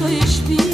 vdes për ty